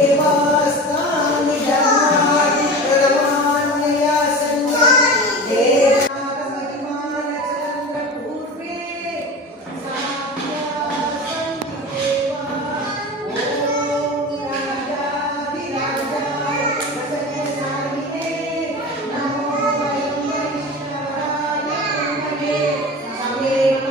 Eva.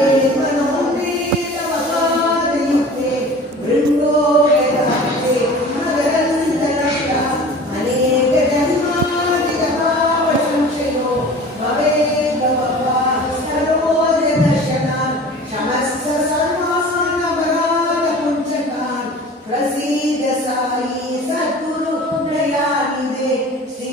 रवे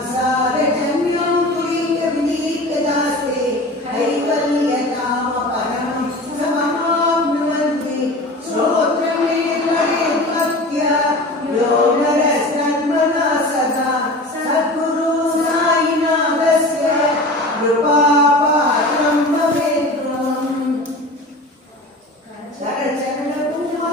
desire.